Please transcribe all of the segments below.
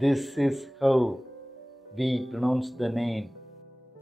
This is how we pronounce the name.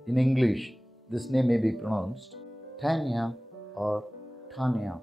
In English, this name may be pronounced Tanya or Tanya.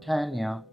Tanya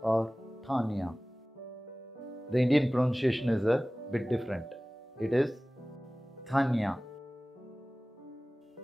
or Tanya. The Indian pronunciation is a bit different. It is Tanya.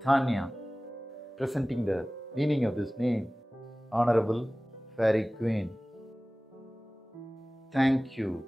Tanya. Presenting the meaning of this name, Honorable Fairy Queen. Thank you.